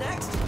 next?